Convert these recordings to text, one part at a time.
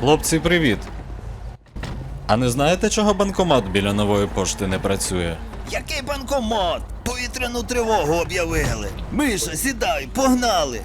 Хлопці, привіт. А не знаєте, чого банкомат біля нової пошти не працює? Який банкомат? Повітряну тривогу об'явили. Миша, сідай, погнали.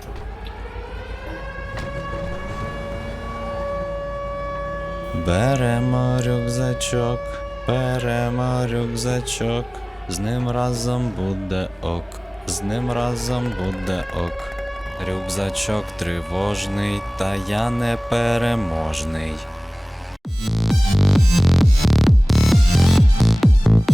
Беремо рюкзачок, беремо рюкзачок, з ним разом буде ок, з ним разом буде ок. Рюкзачок тривожний, та я непереможний.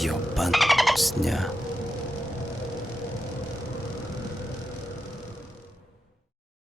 Йобан сня.